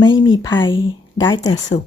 ไม่มีภัยได้แต่สุข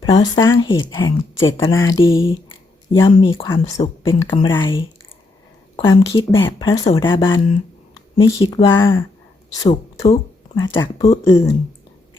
เพราะสร้างเหตุแห่งเจตนาดี ย่อมมีความสุขเป็นกำไร ความคิดแบบพระโสดาบัน ไม่คิดว่า สุขทุกข์มาจากผู้อื่น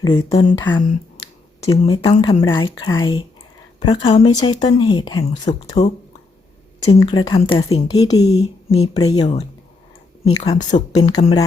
หรือตนทำจึงไม่ต้องทำร้ายใคร เพราะเขาไม่ใช่ต้นเหตุแห่งสุขทุกข์ จึงกระทำแต่สิ่งที่ดีมีประโยชน์ มีความสุขเป็นกำไร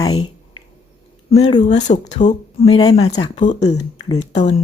เมื่อรู้ว่าสุขทุกข์ไม่ได้มาจากผู้อื่นหรือตน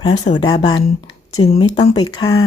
พระโสดาบันจึงไม่ต้องไปฆ่า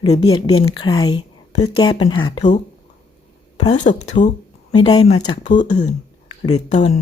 หรือเบียดเบียนใครเพื่อแก้ปัญหาทุกข์ เพราะสุขทุกข์ไม่ได้มาจากผู้อื่น หรือตน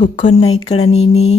บุคคลในกรณีนี้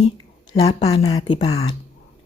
ละปานาติบาต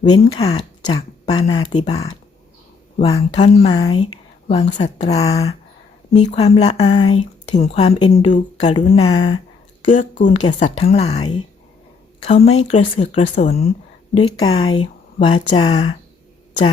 เว้นขาดจากปานาติบาตวางท่อนไม้ วางสัตรา มีความละอายถึงความเอ็นดูกรุณา เกื้อกูลแก่สัตว์ทั้งหลาย เขาไม่กระเสือกกระสนด้วยกาย วาจา ใจ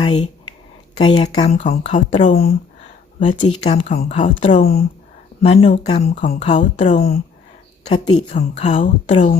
กายกรรมของเขาตรง วจีกรรมของเขาตรง มโนกรรมของเขาตรง คติของเขาตรง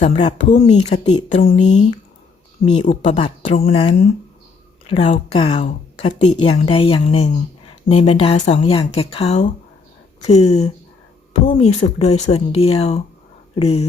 สำหรับผู้มีคติตรงนี้ มีอุปบัติตรงนั้น เรากล่าวคติอย่างใดอย่างหนึ่ง ในบรรดาสองอย่างแก่เขา คือ ผู้มีสุขโดยส่วนเดียว หรือ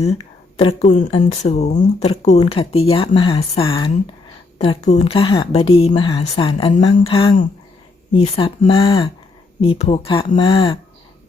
ตระกูลอันสูง ตระกูลขติยะมหาศาล ตระกูลขหบดีมหาศาลอันมั่งคั่ง มีทรัพย์มาก มีโภคะมาก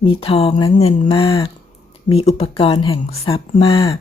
มีทองและเงินมาก มีอุปกรณ์แห่งทรัพย์มาก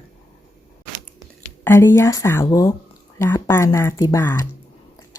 อริยสาวกละปานาติบาต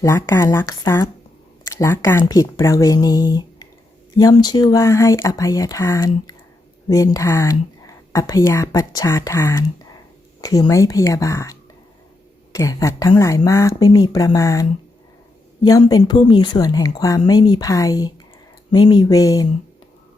ละการลักทรัพย์ละการผิดประเวณี ย่อมชื่อว่าให้อภัยทาน เวียนทาน อัพยาปัชชาทาน คือไม่พยาบาท แก่สัตว์ทั้งหลายมากไม่มีประมาณ ย่อมเป็นผู้มีส่วนแห่งความไม่มีภัย ไม่มีเวร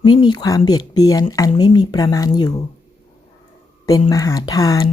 ไม่มีความเบียดเบียนอันไม่มีประมาณอยู่ เป็นมหาทาน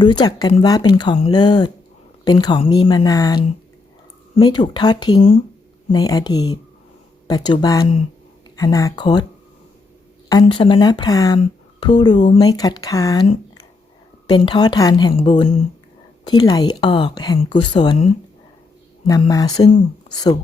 รู้จักกันว่าเป็นของเลิศ เป็นของมีมานาน ไม่ถูกทอดทิ้งในอดีต ปัจจุบัน อนาคต อันสมณพราหมณ์ ผู้รู้ไม่คัดค้าน เป็นท่อทานแห่งบุญ ที่ไหลออกแห่งกุศลนำมาซึ่งสุข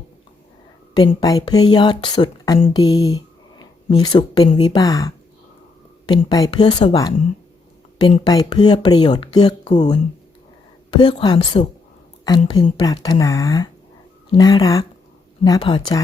เป็นไปเพื่อยอดสุดอันดี มีสุขเป็นวิบาก เป็นไปเพื่อสวรรค์ เป็นไปเพื่อประโยชน์เกื้อกูล เพื่อความสุขอันพึงปรารถนา น่ารัก น่าพอใจ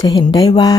จะเห็นได้ว่า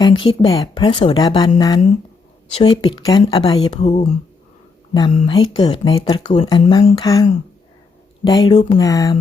การคิดแบบพระโสดาบันนั้น ช่วยปิดกั้นอบายภูมินำให้เกิดในตระกูลอันมั่งคั่ง ได้รูปงาม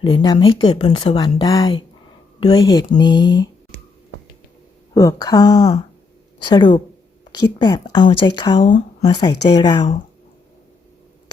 หรือนำให้เกิดบนสวรรค์ได้ ด้วยเหตุนี้ หัวข้อ สรุปคิดแบบเอาใจเขามาใส่ใจเรา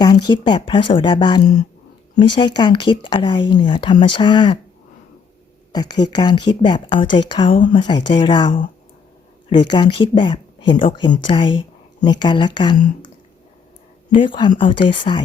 การคิดแบบพระโสดาบัน ไม่ใช่การคิดอะไรเหนือธรรมชาติ แต่คือการคิดแบบเอาใจเขามาใส่ใจเรา หรือการคิดแบบเห็นอกเห็นใจในการละกัน ด้วยความเอาใจใส่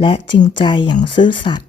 และจริงใจอย่างซื่อสัตย์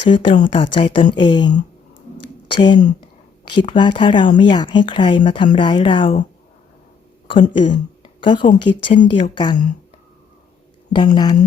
ซื่อตรงต่อใจตนเอง เช่น คิดว่าถ้าเราไม่อยากให้ใครมาทำร้ายเรา คนอื่นก็คงคิดเช่นเดียวกัน ดังนั้น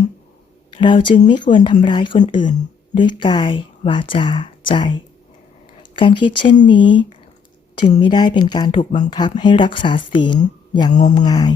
เราจึงไม่ควรทำร้ายคนอื่นด้วยกาย วาจา ใจ การคิดเช่นนี้ จึงไม่ได้เป็นการถูกบังคับให้รักษาศีลอย่างงมงาย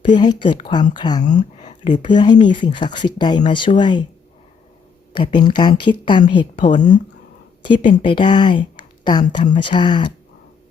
เพื่อให้เกิดความขลัง หรือเพื่อให้มีสิ่งศักดิ์สิทธิ์ใดมาช่วย แต่เป็นการคิดตามเหตุผลที่เป็นไปได้ตามธรรมชาติ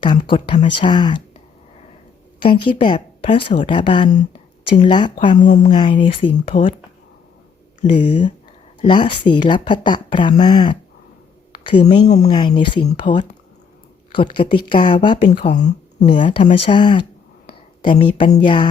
ตามกฎธรรมชาติ การคิดแบบพระโสดาบันจึงละความงมงายในศีลพจน์ หรือละศีลพัตะปรามาต คือไม่งมงายในศีลพจน์กฎกติกาว่าเป็นของเหนือธรรมชาติ แต่มีปัญญา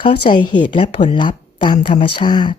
เข้าใจเหตุและผลลัพธ์ตามธรรมชาติ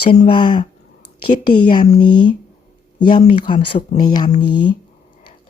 เช่นว่า คิดดียามนี้ ย่อมมีความสุขในยามนี้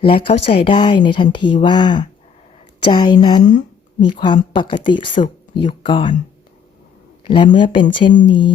และเข้าใจได้ในทันทีว่า ใจนั้นมีความปกติสุขอยู่ก่อน และเมื่อเป็นเช่นนี้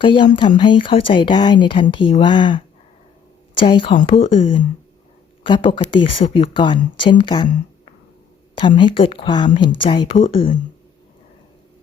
ก็ย่อมทำให้เข้าใจได้ในทันทีว่า ใจของผู้อื่นก็ปกติสุขอยู่ก่อนเช่นกันทำให้เกิดความเห็นใจผู้อื่น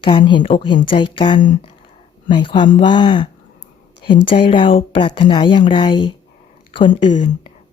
การเห็นอกเห็นใจกัน หมายความว่า เห็นใจเราปรารถนาอย่างไร คนอื่น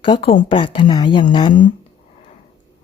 ก็คงปรารถนาอย่างนั้น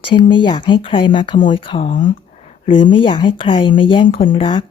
เช่นไม่อยากให้ใครมาขโมยของ หรือไม่อยากให้ใครมาแย่งคนรัก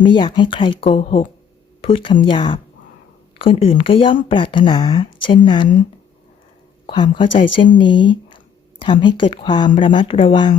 ไม่อยากให้ใครโกหก พูดคำหยาบ คนอื่นก็ย่อมปรารถนา เช่นนั้น ความเข้าใจเช่นนี้ทำให้เกิดความระมัดระวัง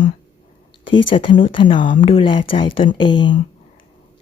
ที่จะทนุถนอมดูแลใจตนเอง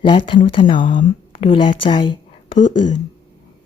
และทนุถนอมดูแลใจผู้อื่น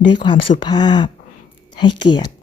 ด้วยความสุภาพ ให้เกียรติ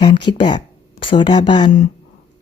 การคิดแบบโสดาบัน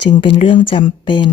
จึงเป็นเรื่องจำเป็น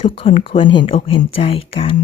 ทุกคนควรเห็นอกเห็นใจกัน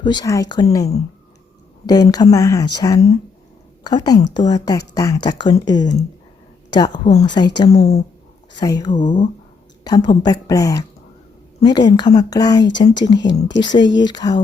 ผู้ชายคนหนึ่ง เดินเข้ามาหาฉัน เขาแต่งตัวแตกต่างจากคนอื่น เจาะห่วงใส่จมูก ใส่หู ทำผมแปลกๆ เมื่อเดินเข้ามาใกล้ฉันจึงเห็นที่เสื้อยืดเขา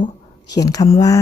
เขียนคำว่า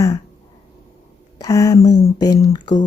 ถ้ามึงเป็นกู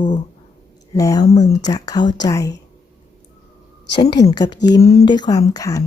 แล้วมึงจะเข้าใจ ฉันถึงกับยิ้มด้วยความขัน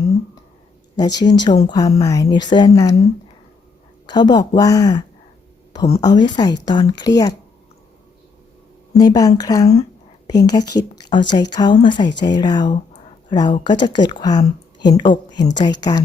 และชื่นชมความหมายในเสื้อนั้น เขาบอกว่า ผมเอาไว้ใส่ตอนเครียด ในบางครั้ง เพียงแค่คิดเอาใจเขามาใส่ใจเรา เราก็จะเกิดความเห็นอกเห็นใจกัน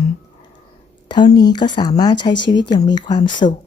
เท่านี้ก็สามารถใช้ชีวิตอย่างมีความสุข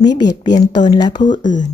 ไม่เบียดเบียนตนและผู้อื่น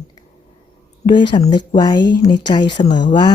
ด้วยสำนึกไว้ในใจเสมอว่า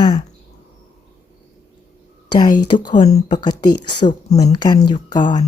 ใจทุกคนปกติสุขเหมือนกันอยู่ก่อน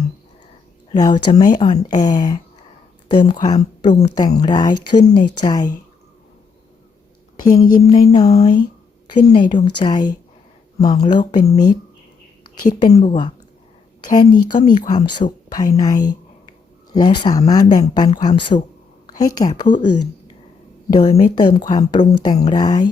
เราจะไม่อ่อนแอ เติมความปรุงแต่งร้ายขึ้นในใจ เพียงยิ้มน้อยๆ ขึ้นในดวงใจ มองโลกเป็นมิตร คิดเป็นบวก แค่นี้ก็มีความสุขภายใน และสามารถแบ่งปันความสุขให้แก่ผู้อื่น โดยไม่เติมความปรุงแต่งร้าย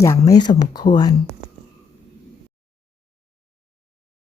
อย่างไม่สมควร